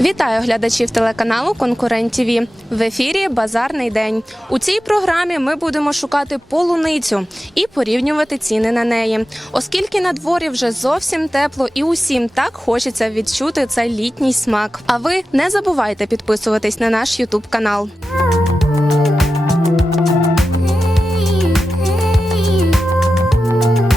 Вітаю глядачів телеканалу Конкурент ТВ. В ефірі Базарний день. У цій програмі ми будемо шукати полуницю і порівнювати ціни на неї. Оскільки на дворі вже зовсім тепло і усім так хочеться відчути цей літній смак. А ви не забувайте підписуватись на наш Ютуб канал.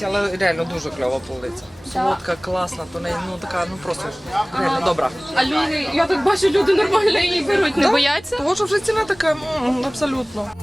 Зараз але реально дуже кльова полиця. Солодка, класна, то неї ну така, ну просто реально добра. А люди, я тут бачу, люди нормально її беруть, не бояться. Того, що вже ціна така, м, абсолютно. –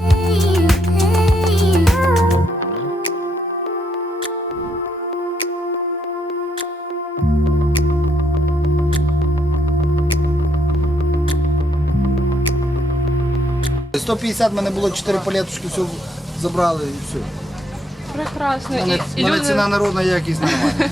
150 в мене було 4 палеточки, все забрали і все. Прекрасно. У мене, І, і мене люди... ціна народна якість нормальна.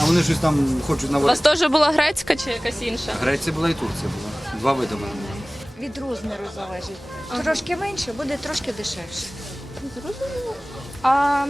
А вони щось там хочуть У вас теж була грецька чи якась інша? Греція була і Турція була. Два види в мене були. Від розміру залежить. Трошки менше, буде трошки дешевше. А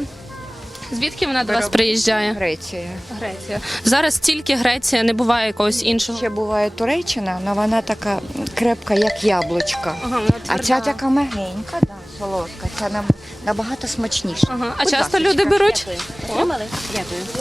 звідки вона до вас приїжджає? Греція. Греція. Зараз тільки Греція, не буває якогось іншого. Ще буває Туреччина, але вона така крепка, як яблучко. Ага, вона А тверда. ця така мягенька, да, солодка. Ця нам набагато смачніша. Ага. А Будь часто ласочка. люди беруть?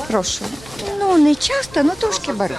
Прошу. Ну, не часто, ну трошки беруть.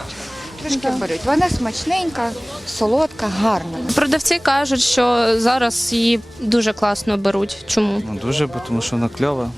Трошки беруть. Вона смачненька, солодка, гарна. Продавці кажуть, що зараз її дуже класно беруть. Чому? Ну, дуже, бо тому що вона кльова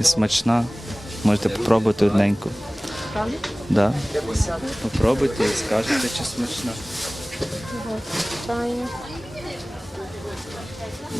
і смачна. Можете попробувати одненьку. Правда? Да. Попробуйте і скажете, чи смачна.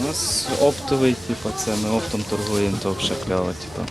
У нас оптовий, типу, це ми оптом торгуємо, то вже кльова, типу.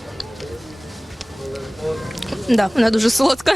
Да, вона дуже солодка.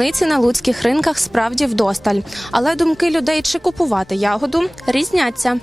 Полуниці на луцьких ринках справді вдосталь, але думки людей чи купувати ягоду різняться.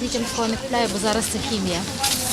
Дітям купляю, бо зараз це хімія.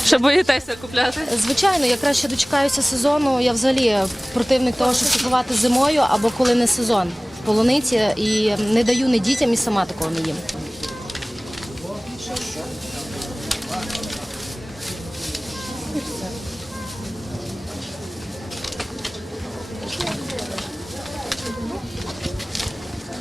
Що боїтеся купляти? Звичайно, якраз ще дочекаюся сезону. Я взагалі противник того, щоб купувати зимою або коли не сезон полуниці і не даю не дітям, і сама такого не їм.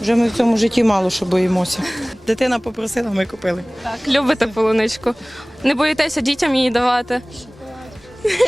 Вже ми в цьому житті мало що боїмося. Дитина попросила, ми купили. Так, любите полуничку. Не боїтеся дітям її давати?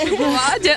Шоколаді.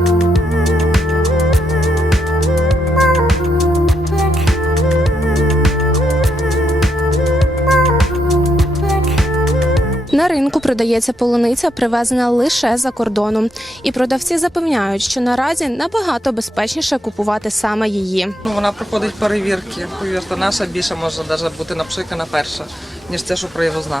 Продається полуниця, привезена лише за кордону. І продавці запевняють, що наразі набагато безпечніше купувати саме її. Вона проходить перевірки. Повірте, наша більше може навіть бути напшикана перша, ніж це, що привозна.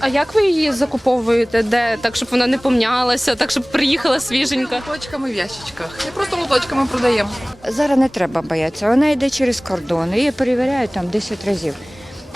А як ви її закуповуєте? Де так, щоб вона не помнялася, так щоб приїхала свіженька? Лоточками в ящичках. І просто лоточками продаємо. Зараз не треба боятися. Вона йде через кордон, її перевіряють там 10 разів.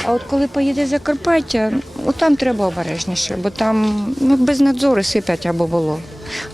А от коли поїде Закарпаття, от там треба обережніше, бо там ну, без надзору сипять або було.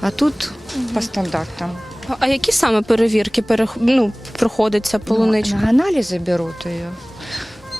А тут по стандартам. А які саме перевірки перех... ну, проходиться полуничка? На аналізи беруть її,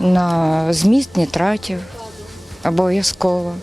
на зміст нітратів обов'язково.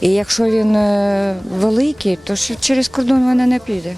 І якщо він е, великий, то ще через кордон вона не піде.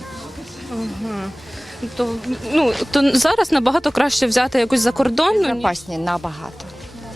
То, ну, то зараз набагато краще взяти якусь закордонну. ні- Запасні набагато.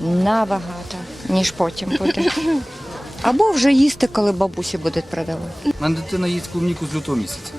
Набагато, ніж потім буде. Або вже їсти, коли бабусі будуть продавати. У мене дитина їсть клубніку з лютого місяця.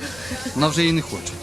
Вона вже її не хоче.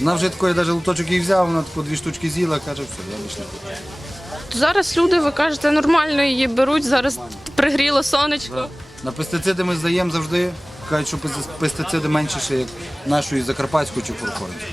Вона вже такої, навіть луточок її взяв, вона таку дві штучки з'їла, каже, все, я більше не хочу. Зараз люди, ви кажете, нормально її беруть. Зараз пригріло сонечко. На пестициди ми здаємо завжди. Кажуть, що пестициди менше, як нашої закарпатської чи фуркоринської.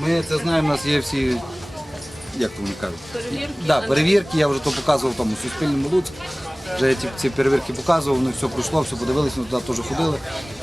Ми це знаємо, у нас є всі, як то вони кажуть? Перевірки. Да, перевірки, я вже то показував в тому Суспільному Луцьку. Вже я ці, ці перевірки показував, вони все пройшло, все подивилися, ми туди теж ходили.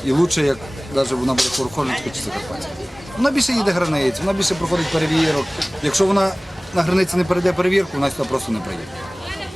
І краще, як навіть вона буде фуркоринська чи закарпатська. Вона більше їде границь, вона більше проходить перевірок. Якщо вона на границі не перейде перевірку, вона сюди просто не прийде.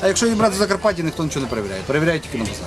А якщо її брати в Закарпатті, ніхто нічого не перевіряє. Перевіряють тільки на посаді.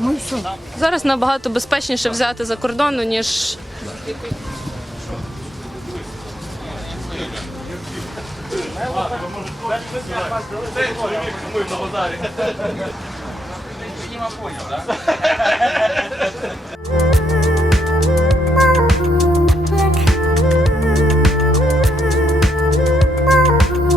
Ну і все. Зараз набагато безпечніше взяти за кордону, ніж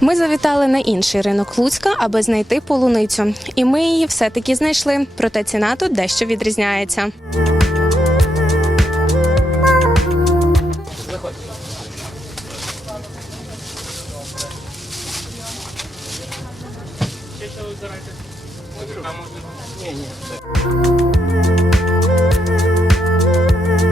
Ми завітали на інший ринок Луцька, аби знайти полуницю. І ми її все-таки знайшли. Проте ціна тут дещо відрізняється. –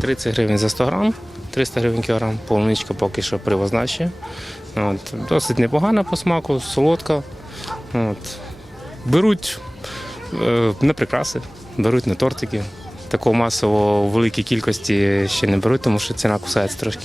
30 гривень за 100 грам, 300 гривень кілограм, полуничка поки що привозна. От, досить непогана по смаку, солодка. От. Беруть е, на прикраси, беруть на тортики. Такого масово в великій кількості ще не беруть, тому що ціна кусається трошки.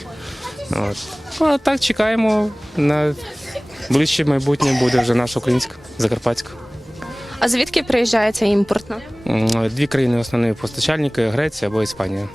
От. Ну, А так чекаємо на ближче майбутнє буде вже наша українська, закарпатська. А звідки приїжджає ця імпортна? Дві країни основні постачальники Греція або Іспанія.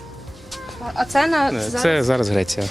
А це на Е, Це зараз Греція.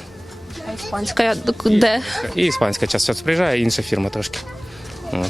А іспанська де? І іспанська час час приїжджає, інша фірма трошки.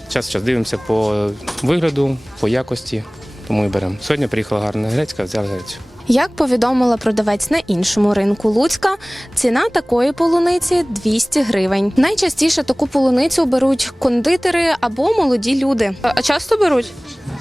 Час час дивимося по вигляду, по якості, тому і беремо. Сьогодні приїхала гарна грецька, взяли грецю. Як повідомила продавець на іншому ринку Луцька, ціна такої полуниці 200 гривень. Найчастіше таку полуницю беруть кондитери або молоді люди. А часто беруть?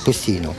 Постійно.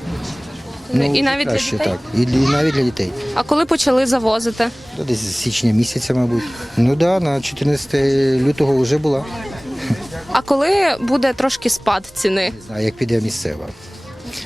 і навіть для краще дітей? так. І, для- і навіть для дітей. А коли почали завозити? Ну, Десь з січня місяця, мабуть. Ну так, да, на 14 лютого вже була. А коли буде трошки спад ціни? Не знаю, як піде місцева.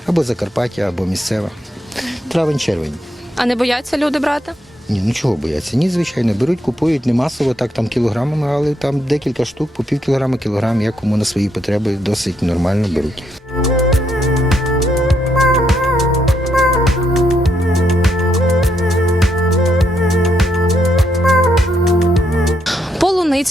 Або Закарпаття, або місцева. Травень, червень. А не бояться люди брати? Ні, ну чого бояться? Ні, звичайно, беруть, купують не масово, так там кілограмами, але там декілька штук, по пів кілограма, кілограм, як кому на свої потреби досить нормально беруть.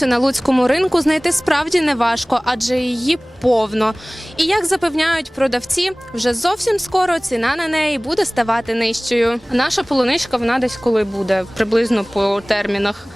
Полуницю на луцькому ринку знайти справді неважко, адже її повно. І як запевняють продавці, вже зовсім скоро ціна на неї буде ставати нижчою. Наша полуничка вона десь коли буде, приблизно по термінах.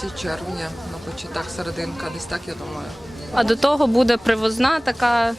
Ці червня, мабуть, так, серединка, десь так, я думаю. А до того буде привозна така.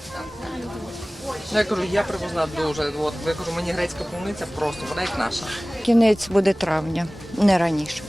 Ну, я кажу, я привозна дуже. От, я кажу, мені грецька полуниця просто, вона як наша. Кінець буде травня, не раніше.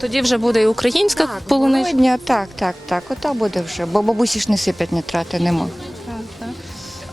Тоді вже буде і українська полуничка. Дня, так, так, так. Ота буде вже, бо бабусі ж не сипять нитрати, нема.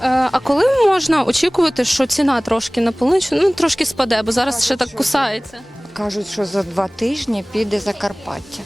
Е, А коли можна очікувати, що ціна трошки на полуничку ну трошки спаде, бо зараз ще так кусається. Кажуть, що за два тижні піде Закарпаття.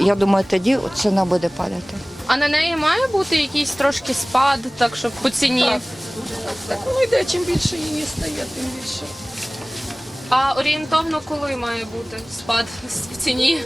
Я думаю, тоді от ціна буде падати. А на неї має бути якийсь трошки спад, так щоб по ціні. Так воно йде, чим більше її стає, тим більше. А орієнтовно коли має бути спад в ціні?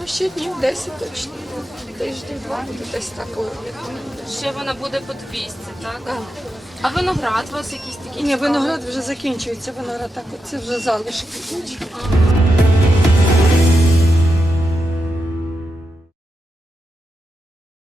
Ну, ще днів 10 точно. Тиждень два буде десь так. Ще вона буде по 200, так? А виноград у вас якийсь такий? Ні, цікавий? виноград вже закінчується. Виноград так, це вже залишки.